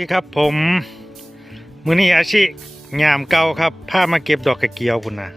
นี่ครับผมมือนี้อาชีพยามเก่าครับพามาเก็บดอกกระเกียวคุณนะ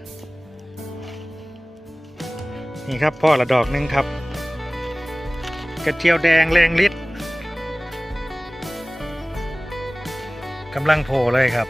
นี่ครับพ่อละดอกหนึงครับ กระเจียวแดงแรงฤทธิ์กำลังโผล่เลยครับ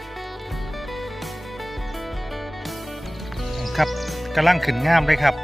ครับกำลังขึ้นงามเลยครับ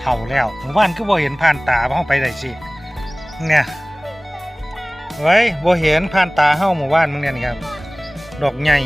เข่าแล้วหมู่บ้านก็บ่เห็นผ่านตาเพราะไปได้สิเนี่ย ไว้บ่เห็นผ่านตาเฮ้าหมู่บ้านมึงเนี่ยนี่ครับ ดอกใหญ่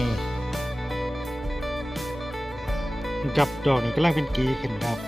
กับดอกนี่กำลังเป็นกีขึ้นครับ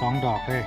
สองดอกเลย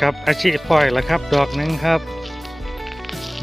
ครับอาชีพปล่อยแล้วครับ ดอกหนึ่งครับ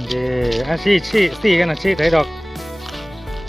เย่อาชีพชีสี่กันอาชีพไหนดอก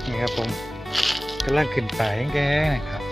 นี่ครับผมกำลังขึ้นไปแกนะครับ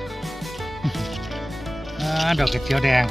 อดอกกระเจียวแดง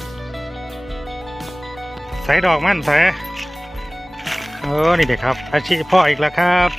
ใส่ดอกมันใส่เออนี่เด็กครับ อาชีพพ่ออีกแล้วครับ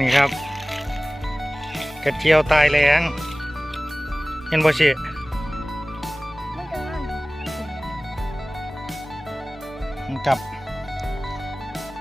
นี่ครับ กระเจียวตายแรงเห็นบ่ชิมันกลับ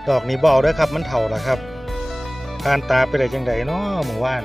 ดอกนี้บอาเด้อครับ มันเถ่าแล้วครับผ่านตาไปได้จังไดเนาะหมู่ว่าน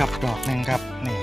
กับดอกหนึ่งครับนี่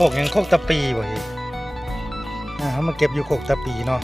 คกยังโคกตะปีบ่เฮ้อ่าเขามาเก็บอยู่โคกตะปีเนาะ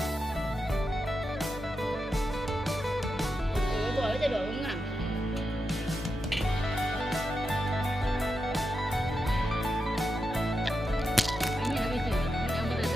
เออบอกว่าจะโดดลงน้ำอันนี้เราไปซื้อมันเอามาเลย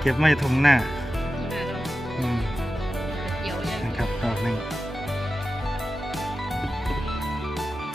เก็บไม่ทุ่งหน้าที่มาเราอืมเกี่ยวเลยนะครับดอกหนึ่ง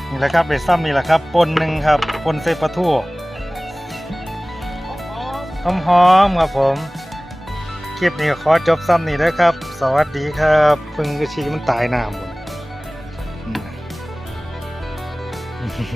นี่แหละครับเบซัมนี่แหละครับปนหนึ่งครับปนเซปลาทูห อมหอมๆครับผม คลิปนี้ขอจบซ้ำนี่นะครับ สวัสดีครับพึ่งกระชีมันตายน้ำหมด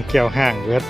เกี่ยวห่างเวิร์ด